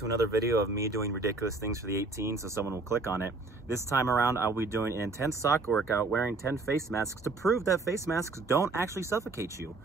to another video of me doing ridiculous things for the 18 so someone will click on it. This time around, I'll be doing an intense soccer workout wearing 10 face masks to prove that face masks don't actually suffocate you.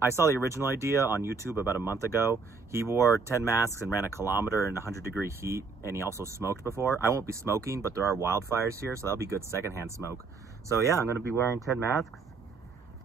I saw the original idea on YouTube about a month ago. He wore 10 masks and ran a kilometer in 100 degree heat, and he also smoked before. I won't be smoking, but there are wildfires here, so that'll be good secondhand smoke. So yeah, I'm gonna be wearing 10 masks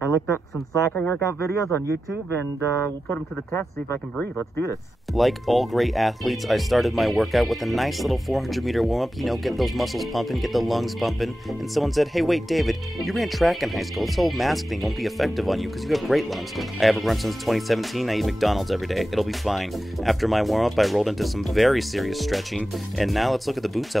I looked up some soccer workout videos on YouTube and uh, we'll put them to the test, see if I can breathe. Let's do this. Like all great athletes, I started my workout with a nice little 400 meter warm up, you know, get those muscles pumping, get the lungs pumping. And someone said, hey, wait, David, you ran track in high school. This whole mask thing won't be effective on you because you have great lungs. I haven't run since 2017. I eat McDonald's every day. It'll be fine. After my warm up, I rolled into some very serious stretching. And now let's look at the boots I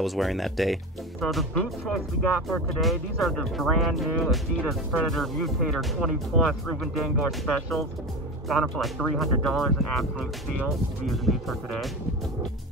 was wearing that day. So the boot choice we got for today, these are the brand new Adidas Predator Mutator 20 Plus Ruben Dengar specials. Got them for like $300 an absolute steal. We're using these for today.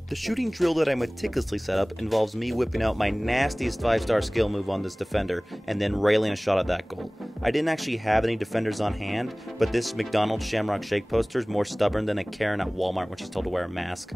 The shooting drill that I meticulously set up involves me whipping out my nastiest 5-star skill move on this defender and then railing a shot at that goal. I didn't actually have any defenders on hand, but this McDonald's Shamrock Shake poster is more stubborn than a Karen at Walmart when she's told to wear a mask.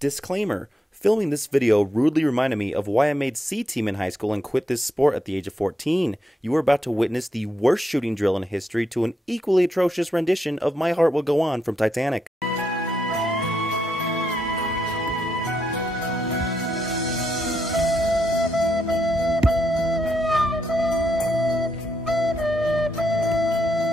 Disclaimer Filming this video rudely reminded me of why I made C team in high school and quit this sport at the age of 14. You are about to witness the worst shooting drill in history to an equally atrocious rendition of My Heart Will Go On from Titanic.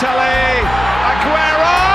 Balotelli, Aguero!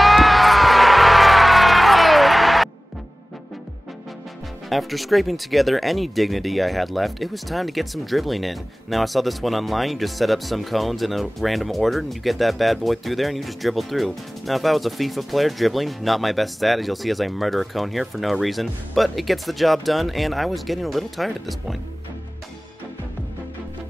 After scraping together any dignity I had left, it was time to get some dribbling in. Now I saw this one online, you just set up some cones in a random order and you get that bad boy through there and you just dribble through. Now if I was a FIFA player, dribbling, not my best stat as you'll see as I murder a cone here for no reason, but it gets the job done and I was getting a little tired at this point.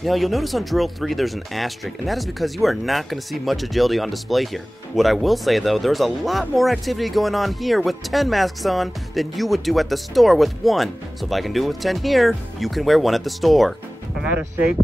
Now you'll notice on drill 3 there's an asterisk, and that is because you are not going to see much agility on display here. What I will say though, there's a lot more activity going on here with 10 masks on than you would do at the store with one. So if I can do it with 10 here, you can wear one at the store. I'm out of shape.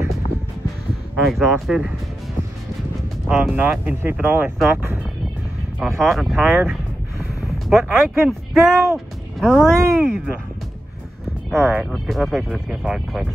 I'm exhausted. I'm not in shape at all. I suck. I'm hot. I'm tired. But I can still breathe. All right, let's, get, let's wait for this to get five clicks.